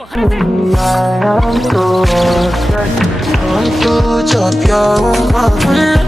I am so stressed. I want to chop your woman.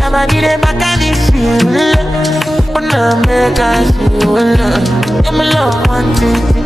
Never need a mechanic. Wanna make us love. Give me love one thing.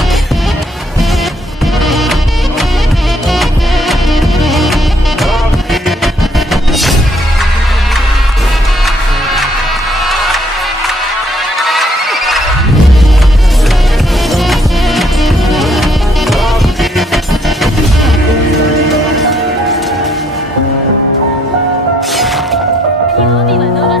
帯は